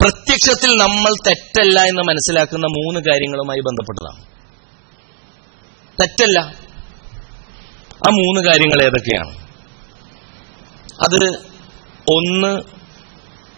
പ്രത്യക്ഷത്തിൽ നമ്മൾ തെറ്റല്ല എന്ന് മനസ്സിലാക്കുന്ന മൂന്ന് കാര്യങ്ങളുമായി ബന്ധപ്പെട്ടതാണ്. തെറ്റല്ല. ആ മൂന്ന് കാര്യങ്ങൾ ഏതൊക്കെയാണ്? അത് ഒന്ന്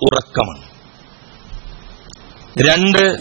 ഉറക്കമാണ്. രണ്ട്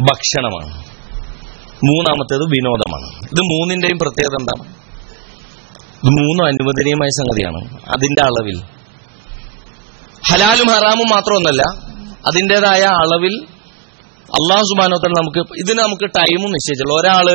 ഭക്ഷണമാണ്. മൂന്നാമത്തേത് വിനോദമാണ്. ഇത് മൂന്നിന്റെയും പ്രത്യേകത എന്താണ്? ഇത് മൂന്നും അനുവദനീയമായ സംഗതിയാണ്. അതിന്റെ അളവിൽ ഹലാലും ഹറാമും മാത്രമൊന്നല്ല അതിന്റെതായ അളവിൽ അള്ളാഹു സുബാനോത്തൽ നമുക്ക് ഇതിന് നമുക്ക് ടൈമും നിശ്ചയിച്ചുള്ളൂ ഒരാൾ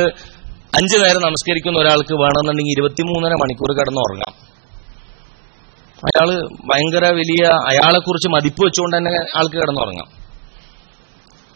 അഞ്ചു നേരം നമസ്കരിക്കുന്ന ഒരാൾക്ക് വേണമെന്നുണ്ടെങ്കിൽ ഇരുപത്തിമൂന്നര മണിക്കൂർ കിടന്ന് ഉറങ്ങാം. അയാൾ ഭയങ്കര വലിയ അയാളെ കുറിച്ച് മതിപ്പ് വെച്ചുകൊണ്ട് തന്നെ ആൾക്ക് കിടന്നുറങ്ങാം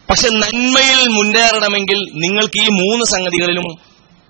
പക്ഷെ നന്മയിൽ മുന്നേറണമെങ്കിൽ നിങ്ങൾക്ക് ഈ മൂന്ന് സംഗതികളിലും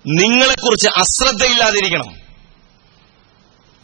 നിങ്ങളെക്കുറിച്ച് അശ്രദ്ധയില്ലാതിരിക്കണം.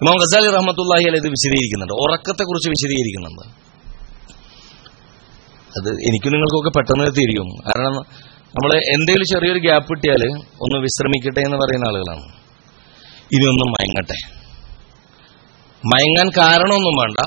ഇമാം ഗസാലി റഹ്മത്തുല്ലാഹി അല്ല ഇത് വിശദീകരിക്കുന്നുണ്ട്. ഉറക്കത്തെക്കുറിച്ച് വിശദീകരിക്കുന്നുണ്ട്. അത് എനിക്കും നിങ്ങൾക്കൊക്കെ പെട്ടെന്ന് തിരിയും. കാരണം നമ്മൾ എന്തെങ്കിലും ചെറിയൊരു ഗ്യാപ്പ് കിട്ടിയാൽ ഒന്ന് വിശ്രമിക്കട്ടെ എന്ന് പറയുന്ന ആളുകളാണ്. ഇനി ഒന്ന് മയങ്ങട്ടെ. മയങ്ങാൻ കാരണമൊന്നും വേണ്ട.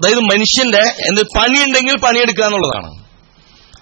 അതായത് മനുഷ്യന്റെ എന്ത് പണിയുണ്ടെങ്കിൽ പണിയെടുക്കുക എന്നുള്ളതാണ്.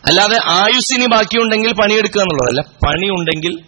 അല്ലാതെ ആയുസ്സിനി ബാക്കിയുണ്ടെങ്കിൽ പണിയെടുക്കുക എന്നുള്ളതല്ല. പണിയുണ്ടെങ്കിൽ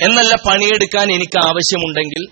എന്നല്ല പണിയെടുക്കാൻ എനിക്ക് ആവശ്യമുണ്ടെങ്കിൽ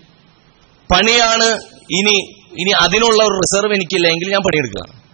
പണിയാണ് ഇനി ഇനി അതിനുള്ള ഒരു റിസർവ് എനിക്കില്ലെങ്കിൽ ഞാൻ പണിയെടുക്കുക.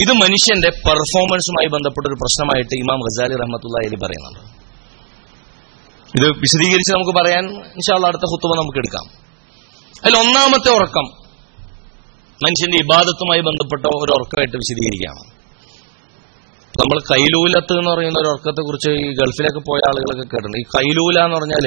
ഇത് മനുഷ്യന്റെ പെർഫോമൻസുമായി ബന്ധപ്പെട്ട ഒരു പ്രശ്നമായിട്ട് ഇമാം ഗസാലി റഹ്മത്തുള്ള അലി പറയുന്നുണ്ട്. ഇത് വിശദീകരിച്ച് നമുക്ക് പറയാൻ ഇൻഷാല്ല അടുത്ത ഹുത്തുവ നമുക്ക് എടുക്കാം. അതിൽ ഒന്നാമത്തെ ഉറക്കം മനുഷ്യന്റെ ഇബാദത്തുമായി ബന്ധപ്പെട്ട ഒരു ഉറക്കമായിട്ട് വിശദീകരിക്കുകയാണ്. നമ്മൾ കൈലൂലത്ത് എന്ന് പറയുന്ന ഒരു ഉറക്കത്തെ കുറിച്ച് ഈ ഗൾഫിലൊക്കെ പോയ ആളുകളൊക്കെ കേട്ടിട്ടുണ്ട്. ഈ കൈലൂല എന്ന് പറഞ്ഞാൽ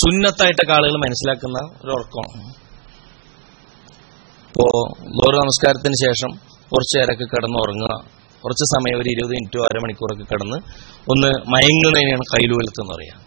സുന്നത്തായിട്ടൊക്കെ ആളുകൾ മനസ്സിലാക്കുന്ന ഒരു ഉറക്കമാണ്. ഇപ്പോ ഗൗരവ നമസ്കാരത്തിന് ശേഷം കുറച്ചു നേരമൊക്കെ കിടന്ന് ഉറങ്ങുക. കുറച്ച് സമയം ഒരു ഇരുപത് മിനിറ്റോ അരമണിക്കൂറൊക്കെ കിടന്ന് ഒന്ന് മയങ്ങുന്നതിനെയാണ് കൈലൂലത്ത് എന്ന് പറയുക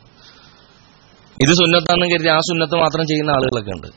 ഇത് സുന്നത്താണെന്ന് കരുതി ആ സുന്നത്ത് മാത്രം ചെയ്യുന്ന ആളുകളൊക്കെ ഉണ്ട്.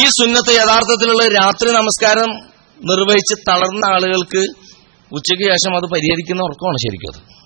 ഈ സുന്നത്ത് യഥാർത്ഥത്തിലുള്ള രാത്രി നമസ്കാരം നിർവഹിച്ച് തളർന്ന ആളുകൾക്ക് ഉച്ചയ്ക്ക് ശേഷം അത് പരിഹരിക്കുന്ന ഉറക്കമാണ് ശരിക്കും അത്.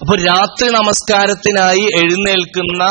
അപ്പൊ രാത്രി നമസ്കാരത്തിനായി എഴുന്നേൽക്കുന്ന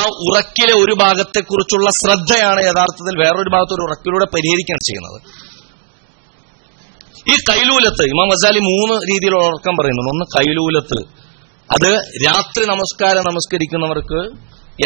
ആ ഉറക്കിലെ ഒരു ഭാഗത്തെക്കുറിച്ചുള്ള ശ്രദ്ധയാണ് യഥാർത്ഥത്തിൽ വേറൊരു ഭാഗത്ത് ഒരു ഉറക്കിലൂടെ പരിഹരിക്കാൻ ചെയ്യുന്നത്. ഈ കൈലൂലത്ത് ഇമാം വസാലി മൂന്ന് രീതിയിലുള്ള ഉറക്കം പറയുന്നുണ്ട്. ഒന്ന് കൈലൂലത്ത്. അത് രാത്രി നമസ്കാരം നമസ്കരിക്കുന്നവർക്ക്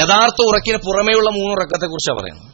യഥാർത്ഥ ഉറക്കിന് പുറമേയുള്ള മൂന്ന് ഉറക്കത്തെ കുറിച്ചാണ് പറയുന്നത്.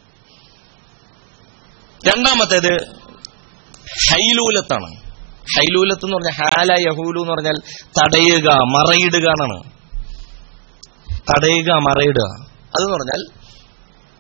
രണ്ടാമത്തേത് ഹൈലൂലത്താണ്. ഹൈലൂലത്ത് എന്ന് പറഞ്ഞാൽ ഹാല യഹൂലു എന്ന് പറഞ്ഞാൽ തടയുക മറയിടുക എന്നാണ്. തടയുക മറയിടുക. അതെന്ന് പറഞ്ഞാൽ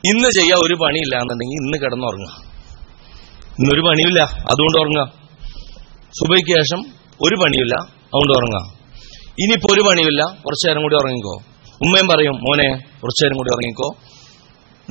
ഇന്ന് ചെയ്യാൻ ഒരു പണിയില്ല എന്നുണ്ടെങ്കിൽ ഇന്ന് കിടന്നുറങ്ങുക. ഇന്നൊരു പണിയില്ല അതുകൊണ്ട് ഉറങ്ങുക. സുബയ്ക്ക് ശേഷം ഒരു പണിയില്ല അതുകൊണ്ട് ഉറങ്ങുക. ഇനിയിപ്പോ ഒരു പണിയില്ല കുറച്ചു നേരം കൂടി ഉറങ്ങിക്കോ. ഉമ്മയും പറയും മോനെ കുറച്ചു നേരം കൂടി ഉറങ്ങിക്കോ.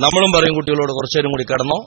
നമ്മളും പറയും കുട്ടികളോട് കുറച്ചു നേരം കൂടി കിടന്നോ.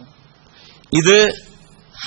ഇത്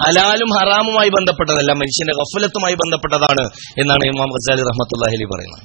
ഹലാലും ഹറാമുമായി ബന്ധപ്പെട്ടതല്ല മനുഷ്യന്റെ ഗഫലത്തുമായി ബന്ധപ്പെട്ടതാണ് എന്നാണ് ഇമാം ഗസാലി റഹ്മത്തുല്ലാഹലി പറയുന്നത്.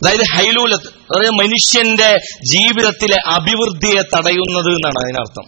അതായത് ഹൈലൂലത്ത് അതായത് മനുഷ്യന്റെ ജീവിതത്തിലെ അഭിവൃദ്ധിയെ തടയുന്നത് എന്നാണ് അതിനർത്ഥം.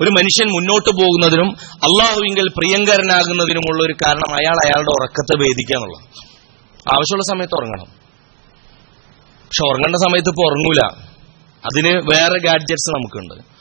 ഒരു മനുഷ്യൻ മുന്നോട്ട് പോകുന്നതിനും അള്ളാഹുവിങ്കൽ പ്രിയങ്കരനാകുന്നതിനുമുള്ള ഒരു കാരണം അയാൾ അയാളുടെ ഉറക്കത്തെ ഭേദിക്കുക എന്നുള്ളത് ആവശ്യമുള്ള സമയത്ത് ഉറങ്ങണം. പക്ഷെ ഉറങ്ങേണ്ട സമയത്ത് ഇപ്പൊ ഉറങ്ങൂല. അതിന് വേറെ ഗാഡ്ജറ്റ്സ് നമുക്കുണ്ട്.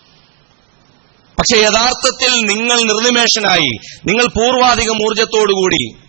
പക്ഷെ യഥാർത്ഥത്തിൽ നിങ്ങൾ നിർനിമേഷനായി നിങ്ങൾ പൂർവാധികം ഊർജത്തോടുകൂടി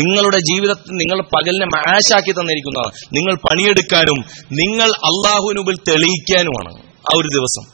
നിങ്ങളുടെ ജീവിതത്തിൽ നിങ്ങൾ പകലിനെ മാശാക്കി തന്നിരിക്കുന്നതാണ്. നിങ്ങൾ പണിയെടുക്കാനും നിങ്ങൾ അള്ളാഹുവിനുമ്പിൽ തെളിയിക്കാനുമാണ് ആ ഒരു ദിവസം.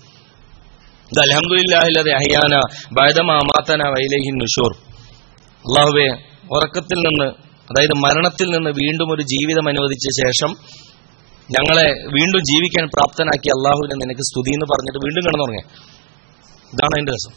ഇത് അലഹമുല്ലാഹില്ലാതെ അഹിയാന ബൈദമാത്തന വൈലേഹിൻ നുഷൂർ. അള്ളാഹുവെ ഉറക്കത്തിൽ നിന്ന് അതായത് മരണത്തിൽ നിന്ന് വീണ്ടും ഒരു ജീവിതം അനുവദിച്ച ശേഷം ഞങ്ങളെ വീണ്ടും ജീവിക്കാൻ പ്രാപ്തനാക്കി അള്ളാഹുവിനെ നിനക്ക് സ്തുതി എന്ന് പറഞ്ഞിട്ട് വീണ്ടും കിടന്നുറങ്ങേ. ഇതാണ് അതിന്റെ രസം.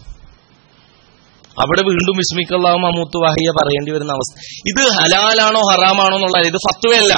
അവിടെ വീണ്ടും വിസ്മിക്കല്ലാഹു മമ്മൂത്ത് വാഹിയ പറയേണ്ടി വരുന്ന അവസ്ഥ. ഇത് ഹലാലാണോ ഹറാമാണോ എന്നുള്ള ഇത് ഫത്വയല്ല.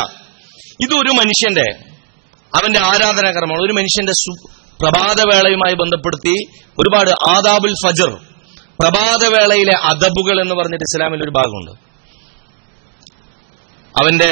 ഇത് ഒരു മനുഷ്യന്റെ അവന്റെ ആരാധനാകർമ്മമാണ്. ഒരു മനുഷ്യന്റെ പ്രഭാതവേളയുമായി ബന്ധപ്പെടുത്തി ഒരുപാട് ആദാബുൽ ഫജർ പ്രഭാതവേളയിലെ അദബുകൾ എന്ന് പറഞ്ഞിട്ട് ഇസ്ലാമിൽ ഒരു ഭാഗമുണ്ട്. അവന്റെ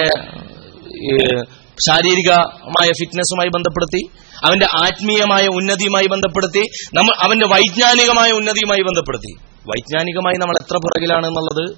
ശാരീരികമായ ഫിറ്റ്നസ്സുമായി ബന്ധപ്പെടുത്തി അവന്റെ ആത്മീയമായ ഉന്നതിയുമായി ബന്ധപ്പെടുത്തി നമ്മൾ അവന്റെ വൈജ്ഞാനികമായ ഉന്നതിയുമായി ബന്ധപ്പെടുത്തി. വൈജ്ഞാനികമായി നമ്മൾ എത്ര പുറകിലാണ് എന്നുള്ളത്?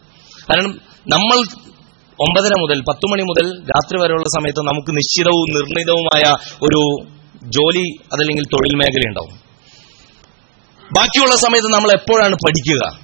കാരണം നമ്മൾ ഒമ്പതര മുതൽ പത്തു മണി മുതൽ രാത്രി വരെയുള്ള സമയത്ത് നമുക്ക് നിശ്ചിതവും നിർണിതവുമായ ഒരു ജോലി അതല്ലെങ്കിൽ തൊഴിൽ മേഖല ഉണ്ടാവും. ബാക്കിയുള്ള സമയത്ത് നമ്മൾ എപ്പോഴാണ് പഠിക്കുക?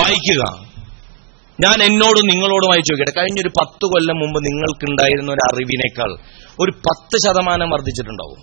വായിക്കുക. ഞാൻ എന്നോടും നിങ്ങളോടുമായി ചോദിക്കട്ടെ. കഴിഞ്ഞൊരു പത്ത് കൊല്ലം മുമ്പ് നിങ്ങൾക്കുണ്ടായിരുന്ന ഒരു അറിവിനേക്കാൾ ഒരു പത്ത് ശതമാനം വർദ്ധിച്ചിട്ടുണ്ടാവും.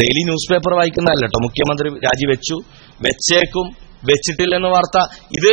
ഡെയിലി ന്യൂസ് പേപ്പർ വായിക്കുന്നതല്ല കേട്ടോ മുഖ്യമന്ത്രി രാജിവെച്ചു. വെച്ചേക്കും. വെച്ചിട്ടില്ലെന്ന വാർത്ത. ഇത്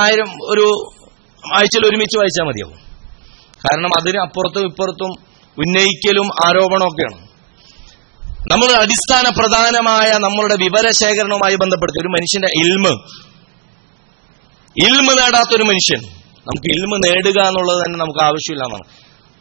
ആയിരം ഒരു ആഴ്ചയിൽ ഒരുമിച്ച് വായിച്ചാൽ മതിയാവും. കാരണം അതിന് അപ്പുറത്തും ഇപ്പുറത്തും ഉന്നയിക്കലും ആരോപണമൊക്കെയാണ് നമ്മൾ അടിസ്ഥാന പ്രധാനമായ നമ്മളുടെ വിവരശേഖരണവുമായി ബന്ധപ്പെടുത്തി ഒരു മനുഷ്യന്റെ ഇൽമ്. ഇൽമ നേടാത്തൊരു മനുഷ്യൻ. നമുക്ക് ഇൽമ നേടുക എന്നുള്ളത് തന്നെ നമുക്ക് ആവശ്യമില്ല എന്നാണ്.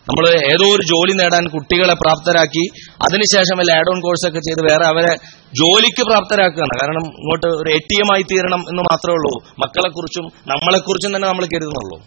നമ്മൾ ഏതോ ഒരു ജോലി നേടാൻ കുട്ടികളെ പ്രാപ്തരാക്കി അതിനുശേഷം വല്ല ആഡ് ഓൺ കോഴ്സൊക്കെ ചെയ്ത് വേറെ അവരെ ജോലിക്ക് പ്രാപ്തരാക്കുകയാണ് കാരണം ഇങ്ങോട്ട് ഒരു എ ടി എം ആയി തീരണം എന്ന് മാത്രമേ ഉള്ളൂ. മക്കളെക്കുറിച്ചും നമ്മളെക്കുറിച്ചും തന്നെ നമ്മൾ കരുതുന്നുള്ളൂ.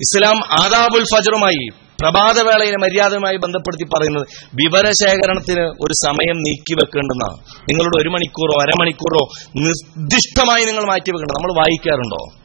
ഇസ്ലാം ആദാബുൽ ഫജറുമായി പ്രഭാതവേളയിലെ മര്യാദയുമായി ബന്ധപ്പെടുത്തി പറയുന്നത് വിവരശേഖരണത്തിന് ഒരു സമയം നീക്കി വെക്കേണ്ടെന്നാണ്. നിങ്ങളുടെ ഒരു മണിക്കൂറോ അരമണിക്കൂറോ നിർദ്ദിഷ്ടമായി നിങ്ങൾ മാറ്റി വെക്കേണ്ടത് നമ്മൾ വായിക്കാറുണ്ടോ?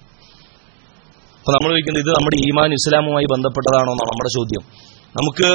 അപ്പൊ നമ്മൾ ചോദിക്കുന്നത് ഇത് നമ്മുടെ ഈമാൻ ഇസ്ലാമുമായി ബന്ധപ്പെട്ടതാണോ എന്നാണ് നമ്മുടെ ചോദ്യം. നമുക്ക്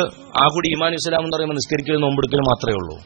ആ കൂടി ഈമാൻ ഇസ്ലാം എന്ന് പറയുമ്പോൾ നിസ്കരിക്കലും നോമ്പെടുക്കലും മാത്രമേ ഉള്ളൂ.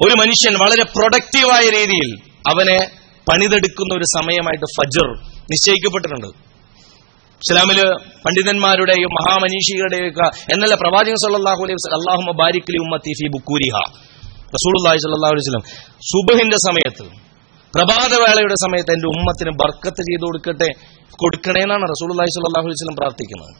ഒരു മനുഷ്യൻ വളരെ പ്രൊഡക്റ്റീവായ രീതിയിൽ അവനെ പണിതെടുക്കുന്ന ഒരു സമയമായിട്ട് ഫജർ നിശ്ചയിക്കപ്പെട്ടിട്ടുണ്ട്. ഇസ്ലാമിൽ പണ്ഡിതന്മാരുടെയും മഹാമനീഷികളുടെയും ഒക്കെ എന്നല്ല പ്രവാചകൻ സല്ലല്ലാഹു അലൈഹി വസല്ലം അല്ലാഹുമ്മ ബാരിക്ലി ഉമ്മത്തി ഫി ബുക്കൂരിഹ. റസൂലുള്ളാഹി സ്വല്ലല്ലാഹു അലൈഹി വസല്ലം സുബഹിന്റെ സമയത്ത് പ്രഭാതവേളയുടെ സമയത്ത് എന്റെ ഉമ്മത്തിന് ബർക്കത്ത് ചെയ്തു കൊടുക്കട്ടെ കൊടുക്കണേ എന്നാണ് റസൂലുള്ളാഹി സ്വല്ലല്ലാഹു അലൈഹി വസല്ലം പ്രാർത്ഥിക്കുന്നത്.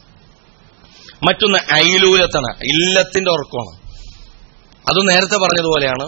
മറ്റൊന്ന് അയിലൂലത്തണ ഇല്ലത്തിന്റെ ഉറക്കമാണ്. അത് നേരത്തെ പറഞ്ഞതുപോലെയാണ്.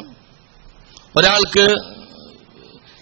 ഒരാൾക്ക്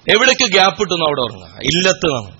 എവിടേക്ക് ഗ്യാപ്പ് കിട്ടുന്നു അവിടെ ഉറങ്ങുക. ഇല്ലത്ത് നിന്നാണ്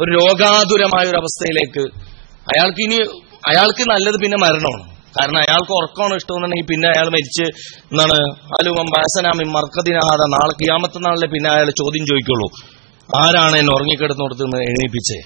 ഒരു രോഗാതുരമായ ഒരു അവസ്ഥയിലേക്ക് അയാൾക്ക് ഇനി അയാൾക്ക് നല്ലത് പിന്നെ മരണമാണ്. കാരണം അയാൾക്ക് ഉറക്കമാണ് ഇഷ്ടമെന്നുണ്ടെങ്കിൽ പിന്നെ അയാൾ മരിച്ച് എന്നാണ് അലുവം ബാസനാമി മർക്കദിനാഹാദ നാളെ കിയാമത്തെ നാളിലെ പിന്നെ അയാൾ ചോദ്യം ചോദിക്കുള്ളൂ. ആരാണ് എന്നെ ഉറങ്ങിക്കിടന്നോടത്ത് നിന്ന് എഴുന്നേപ്പിച്ചേ?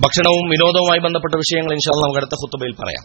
ഭക്ഷണവും വിനോദവുമായി ബന്ധപ്പെട്ട വിഷയങ്ങൾ ഇൻഷാൽ നമുക്ക് അടുത്ത ഹുത്തബയിൽ പറയാം.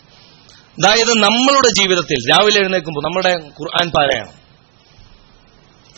അതായത് നമ്മളുടെ ജീവിതത്തിൽ രാവിലെ എഴുന്നേൽക്കുമ്പോൾ നമ്മുടെ ഖുർആൻ പാരായണം.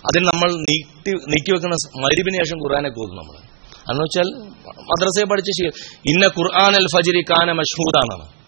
അതിൽ നമ്മൾ നീട്ടി നീക്കി വെക്കുന്ന മരുവിന് ശേഷം ഖുർആനെ കോതും നമ്മൾ. എന്ന് വെച്ചാൽ മദ്രസയെ പഠിച്ച ശീലം ഇന്ന ഖുർആൻ അൽ ഫജിരി കാന മഷ്ഹൂദാണെന്നാണ്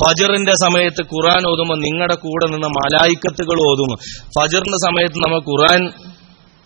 ഫജറിന്റെ സമയത്ത് ഖുറാൻ ഓതുമ്പോൾ നിങ്ങളുടെ കൂടെ നിന്ന് മലായിക്കത്തുകൾ ഓതുന്നു ഫജറിന്റെ സമയത്ത് നമ്മൾ ഖുറാൻ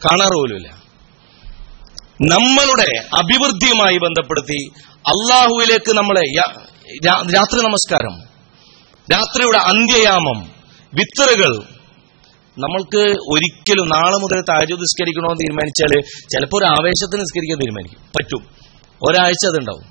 കാണാറ് പോലുമില്ല നമ്മളുടെ അഭിവൃദ്ധിയുമായി ബന്ധപ്പെടുത്തി അള്ളാഹുവിലേക്ക് നമ്മളെ രാത്രി നമസ്കാരം രാത്രിയുടെ അന്ത്യയാമം വിത്തറുകൾ നമ്മൾക്ക് ഒരിക്കലും നാളെ മുതൽ താജു നിസ്കരിക്കണമെന്ന് തീരുമാനിച്ചാൽ ചിലപ്പോൾ ഒരു ആവേശത്തിന് നിസ്കരിക്കാൻ തീരുമാനിക്കും. പറ്റും. ഒരാഴ്ച അതുണ്ടാവും.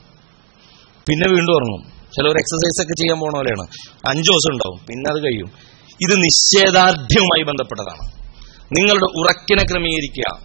പിന്നെ വീണ്ടും ഉറങ്ങും. ചിലവർ എക്സസൈസ് ഒക്കെ ചെയ്യാൻ പോണ പോലെയാണ്. അഞ്ചു ദിവസം ഉണ്ടാവും. പിന്നെ അത് കഴിയും. ഇത് നിശ്ചയദാർഢ്യവുമായി ബന്ധപ്പെട്ടതാണ്. നിങ്ങളുടെ ഉറക്കിനെ ക്രമീകരിക്കുക.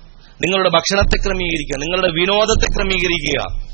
നിങ്ങളുടെ ഭക്ഷണത്തെ ക്രമീകരിക്കുക. നിങ്ങളുടെ വിനോദത്തെ ക്രമീകരിക്കുക.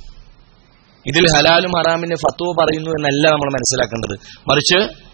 ഇതിൽ ഹലാലും ഹറാമിന്റെ ഫത്വ പറയുന്നു എന്നല്ല നമ്മൾ മനസ്സിലാക്കേണ്ടത്. മറിച്ച്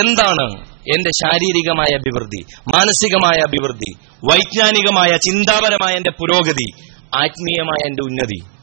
എന്താണ് എന്റെ ശാരീരികമായ അഭിവൃദ്ധി മാനസികമായ അഭിവൃദ്ധി വൈജ്ഞാനികമായ ചിന്താപരമായ എന്റെ പുരോഗതി ആത്മീയമായ എന്റെ ഉന്നതി?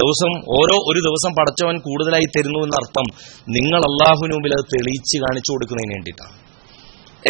ദിവസം ഓരോ ഒരു ദിവസം പടച്ചവൻ കൂടുതലായി തരുന്നു എന്നർത്ഥം നിങ്ങൾ അള്ളാഹുവിന് മുമ്പിൽ അത് തെളിയിച്ച് കാണിച്ചു കൊടുക്കുന്നതിന് വേണ്ടിയിട്ടാണ്.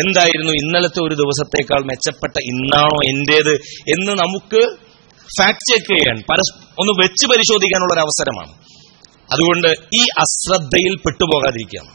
എന്തായിരുന്നു ഇന്നലത്തെ ഒരു ദിവസത്തേക്കാൾ മെച്ചപ്പെട്ട ഇന്നാണോ എന്റേത് എന്ന് നമുക്ക് ഫാക്ട് ചെക്ക് ചെയ്യാൻ പരസ് ഒന്ന് വെച്ച് പരിശോധിക്കാനുള്ള ഒരു അവസരമാണ്. അതുകൊണ്ട് ഈ അശ്രദ്ധയിൽ പെട്ടുപോകാതിരിക്കാം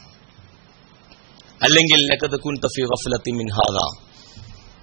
അല്ലെങ്കിൽ.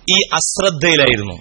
ഈ അശ്രദ്ധയിലായിരുന്നു.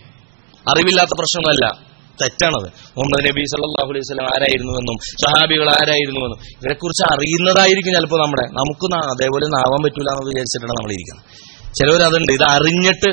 അറിവില്ലാത്ത പ്രശ്നമല്ല. തെറ്റാണത്. മുഹമ്മദ് നബി സല്ലാഹു അലൈഹി സ്വലം ആരായിരുന്നുവെന്നും സഹാബികൾ ആരായിരുന്നുവെന്നും ഇവരെക്കുറിച്ച് അറിയുന്നതായിരിക്കും ചിലപ്പോൾ നമ്മുടെ. നമുക്ക് അതേപോലെ ആവാൻ പറ്റൂല എന്ന് വിചാരിച്ചിട്ടാണ് നമ്മൾ ഇരിക്കുന്നത് ചിലവർ അതുണ്ട്. ഇത് അറിഞ്ഞിട്ട്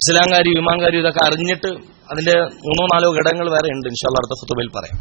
ഇസ്ലാംകാരി വിമാൻകാരി ഇതൊക്കെ അറിഞ്ഞിട്ട് അതിന്റെ മൂന്നോ നാലോ ഘടകങ്ങൾ വേറെ ഉണ്ട്. ഇൻഷാല്ല അടുത്ത ഫുത്തുബയിൽ പറയാം.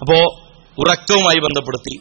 അപ്പോ ഉറക്കവുമായി ബന്ധപ്പെടുത്തി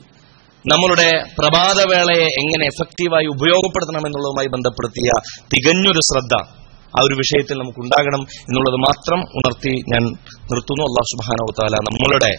നമ്മളുടെ പ്രഭാതവേളയെ എങ്ങനെ എഫക്റ്റീവായി ഉപയോഗപ്പെടുത്തണം എന്നുള്ളതുമായി ബന്ധപ്പെടുത്തിയ തികഞ്ഞൊരു ശ്രദ്ധ ആ ഒരു വിഷയത്തിൽ നമുക്ക് ഉണ്ടാകണം എന്നുള്ളത് മാത്രം ഉണർത്തി ഞാൻ നിർത്തുന്നു. അള്ളാഹു സുബാനോ താല നമ്മളുടെ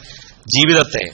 ജീവിതത്തെ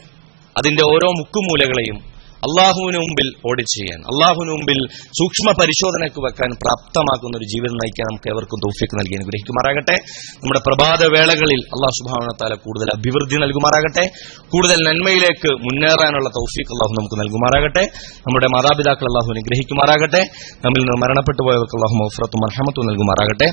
അതിന്റെ ഓരോ മുക്കുമൂലകളെയും അള്ളാഹുവിന് മുമ്പിൽ ഓഡിറ്റ് ചെയ്യാൻ അള്ളാഹുവിന് മുമ്പിൽ സൂക്ഷ്മ പരിശോധനയ്ക്ക് വെക്കാൻ പ്രാപ്തമാക്കുന്ന ഒരു ജീവിതം നയിക്കാൻ നമുക്ക് എവർക്കും തോഫിക്ക് നൽകി അനുഗ്രഹിക്കുമാറാകട്ടെ. നമ്മുടെ പ്രഭാത വേളകളിൽ അള്ളാഹു സുഭാവനത്താല കൂടുതൽ അഭിവൃദ്ധി നൽകുമാറാകട്ടെ. കൂടുതൽ നന്മയിലേക്ക് മുന്നേറാനുള്ള തൗഫീക്ക് അള്ളാഹു നമുക്ക് നൽകുമാറാകട്ടെ. നമ്മുടെ മാതാപിതാക്കൾ അള്ളാഹു അനുഗ്രഹിക്കുമാറാകട്ടെ. നമ്മിൽ നിന്ന് മരണപ്പെട്ടു പോയവർക്ക് അള്ളാഹു മൗഫറത്തും അർഹമത്തും നൽകുമാറാകട്ടെ.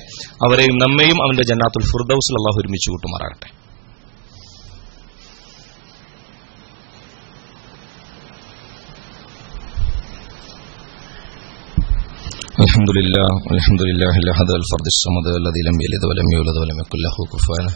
അവരെയും നമ്മയും അവന്റെ ജന്നാത്തുൽ ഫുർദൌസിൽ അള്ളാഹു ഒരുമിച്ച് കൂട്ടുമാറാകട്ടെ. الحمد لله الحمد لله الأحد الفرد الصمد الذي لم يلد ولم يولد ولم يكن له كفوا أحد.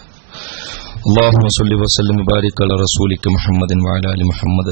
اللهم صل وسلم وبارك على رسولك محمد وعلى آل محمد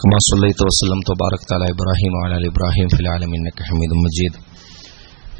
كما صليت وسلمت وباركت على إبراهيم وعلى آل إبراهيم في العالمين إنك حميد مجيد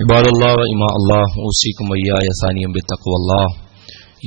عباد الله وإماء الله أوصيكم وإياي ثانيا بتقوى الله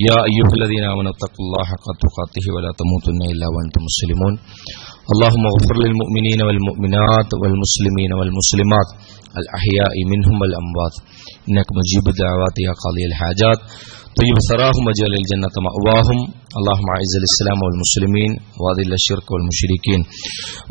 يا أيها الذين آمنوا اتقوا الله حق تقاته ولا تموتن إلا وأنتم مسلمون اللهم اغفر للمؤمنين والمؤمنات والمسلمين والمسلمات الأحياء منهم والأموات. إنك مجيب الدعوات يا قاضي الحاجات. طيب ثراهم وجعل الجنة مأواهم. اللهم أعز الإسلام والمسلمين. وأذل الشرك والمشركين.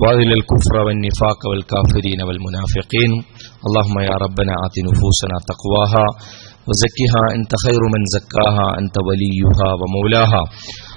وأذل الكفر والنفاق والكافرين والمنافقين. اللهم يا ربنا آت نفوسنا تقواها. وزكها أنت خير من زكاها. أنت وليها ومولاها.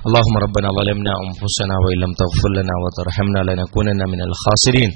اللهم ربنا ظلمنا أنفسنا وإن لم تغفر لنا وترحمنا لنكونن من الخاسرين.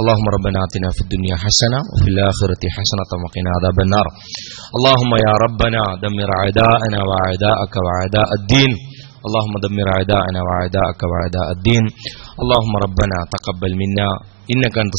اللهم ربنا آتنا في الدنيا حسنة وفي الآخرة حسنة وقنا عذاب النار. اللهم يا ربنا دمر أعداءنا وأعداءك وأعداء الدين. اللهم دمر أعداءنا وأعداءك وأعداء الدين. اللهم ربنا تقبل منا. إنك أنت